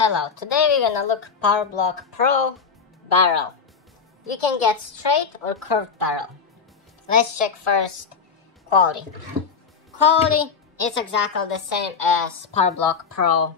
Hello, today we're gonna look PowerBlock Pro barrel. You can get straight or curved barrel. Let's check first quality. Quality is exactly the same as PowerBlock Pro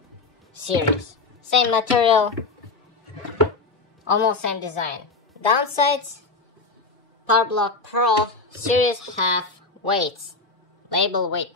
series. Same material, almost same design. Downsides, PowerBlock Pro series have weights, label weight,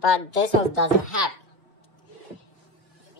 but this one doesn't have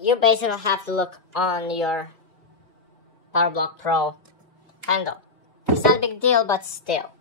you basically have to look on your PowerBlock Pro handle. It's not a big deal, but still,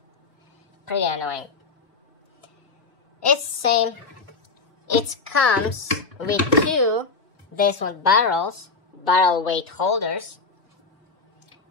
pretty annoying. It's same. It comes with two this one barrels, barrel weight holders,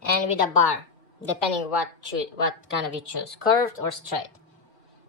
and with a bar, depending what what kind of you choose, curved or straight.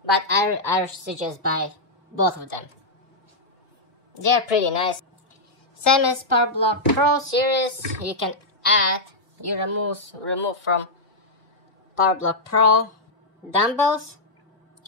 But I I suggest buy both of them. They are pretty nice. Same as PowerBlock Pro series, you can add, you remove, remove from PowerBlock Pro dumbbells,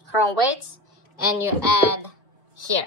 chrome weights, and you add here.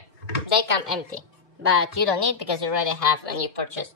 They come empty, but you don't need because you already have when you purchase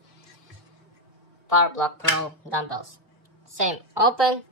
PowerBlock Pro dumbbells. Same, open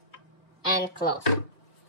and close.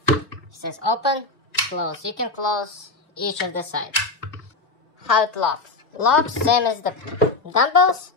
It says open, close. You can close each of the sides. How it locks. Locks same as the dumbbells,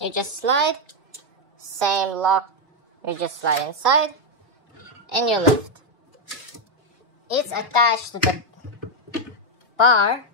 you just slide, same lock, you just slide inside, and you lift. It's attached to the bar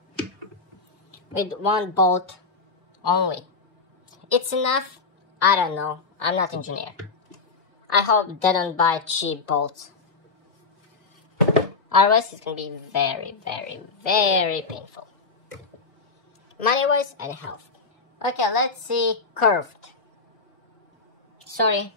with one bolt only. It's enough? I don't know. I'm not engineer. I hope they don't buy cheap bolts. Otherwise, it's gonna be very, very, very painful. Money-wise and health. Okay, let's see curved. Sorry,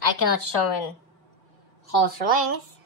I cannot show in holster length.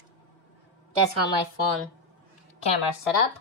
That's how my phone camera set up.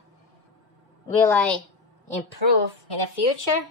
Will I improve in the future?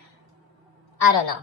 I don't know.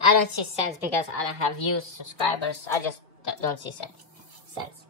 I don't see sense because I don't have views, subscribers. I just don't see sense. sense.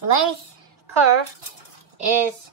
Length curved is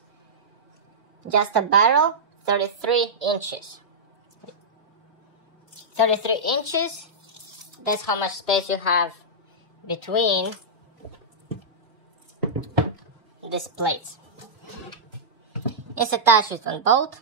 just a barrel, 33 inches. 33 inches that's how much space you have between these plates. It's attached with one bolt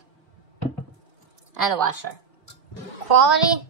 and washer. Quality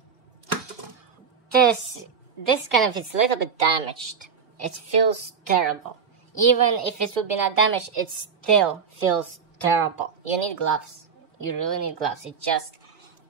this this kind of is a little bit damaged. It feels terrible. Even if it would be not damaged it still feels terrible. You need gloves you really need gloves it just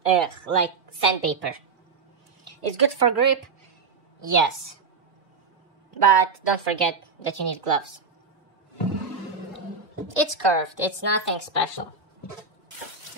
uh, like sandpaper. It's good for grip, yes. But don't forget that you need gloves. It's curved, it's nothing special.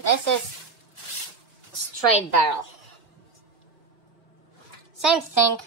This is straight barrel. Same thing,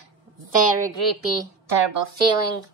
very grippy, terrible feeling.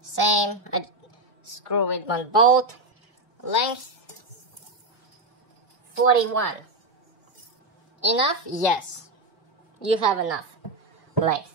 Same, screw with one bolt. Length 41. Enough? Yes. You have enough length.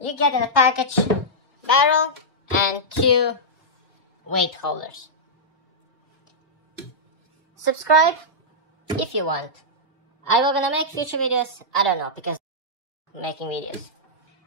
You get in a package barrel and two weight holders. Subscribe if you want. I will gonna make future videos. I don't know because I'm making videos.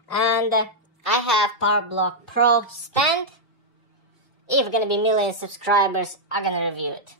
And uh, I have PowerBlock Pro stand. If gonna be million subscribers, I'm gonna review it.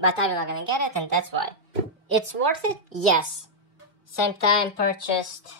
But I'm not gonna get it and that's why. It's worth it? Yes. Same time purchased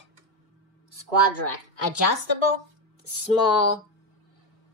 squat rack. Adjustable, small.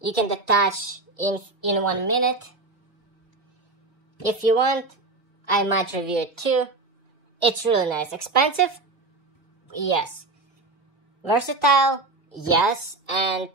You can detach in in one minute. If you want, I might review it too. It's really nice. Expensive? Yes. Versatile? Yes. And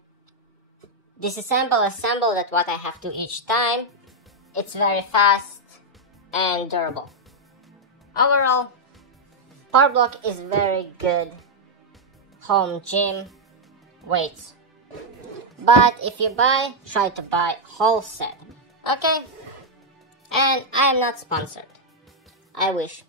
disassemble, assemble, that's what I have to each time. It's very fast and durable. Overall, PowerBlock is very good home gym weights. But if you buy, try to buy whole set. Okay? And I am not sponsored. I wish.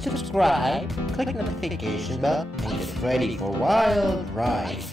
Subscribe, click notification bell, and get ready for wild rides.